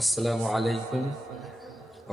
আসসালামু আলাইকুম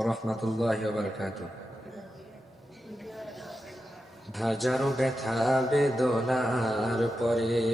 রহমতুল্লাহ বারকাত হাজারো ব্যথা বেদনার পরে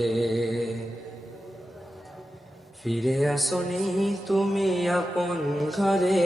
ফিরে আসনি তুমি আপন ঘরে।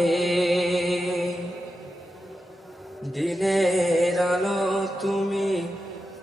দিনের আলো তুমি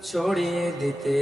ছড়িয়ে দিতে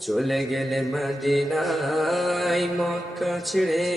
চলে গেলে মদিনায় মক্কা ছেড়ে,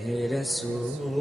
হে রসূল,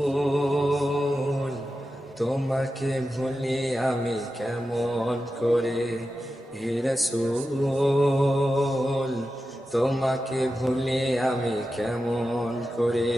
তোমাকে ভুলি আমি কেমন করে? হে রসূল, তোমাকে ভুলি আমি কেমন করে?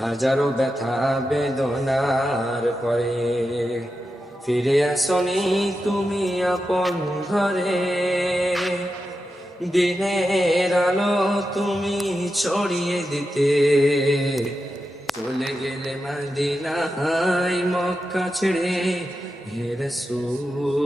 হাজারো ব্যথা বেদনার পরে ফিরে আসনি তুমি আপন ঘরে। দিনের আলো তুমি ছড়িয়ে দিতে। চলে গেলে মদিনায় মক্কা ছেড়ে হে রসূল,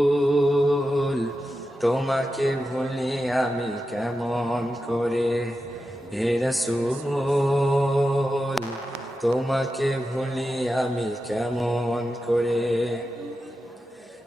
তোমাকে ভুলি আমি কেমন করে? হে রসূল, তোমাকে ভুলি আমি কেমন করে?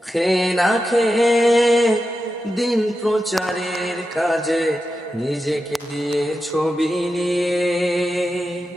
খে না খেয়ে দিন প্রচারের কাজে নিজেকে দিয়ে ছবি নিয়ে।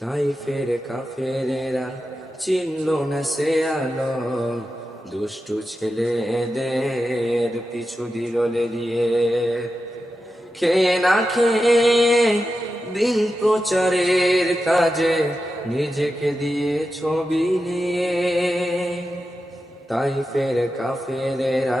তাই ফের কাফেরেরা চিনল না সে আলো। দুষ্টু ছেলেদের পিছু দিল দিয়ে খেয়ে না খেয়ে দিন প্রচারের কাজে নিজেকে দিয়ে ছবি নিয়ে। তাই ফের কাফেরেরা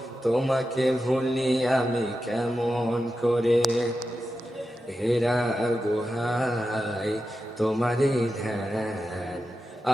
তোমাকে ভুলি আমি কেমন করে? হেরা গুহাই তোমারই ধ্যান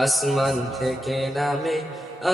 আসমান থেকে নামে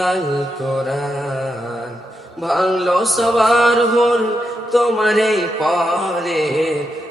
আল কোরআন। ভাঙলো সবার ভুল তোমারই পরে,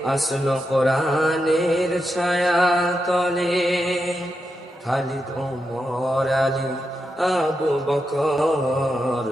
আসলো কোরআনের ছায়া তলে খালিদ ওমর আলী আবু বকর।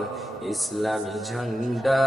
ইসলামী ঝন্ডা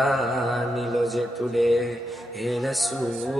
নিল যে তুলে হে রসূল,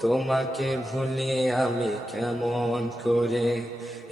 তোমাকে ভুলে আমি কেমন করে?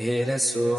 হে রসূল,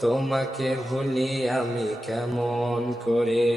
তোমাকে ভুলি আমি কেমন করে?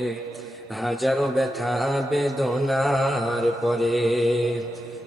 হাজারো ব্যথা বেদনার পরে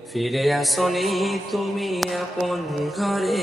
ফিরে আসনি তুমি আপন ঘরে।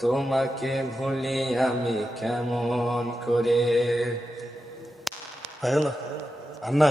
তোমাকে ভুলি আমি কেমন করে? হয়ে গেল আর না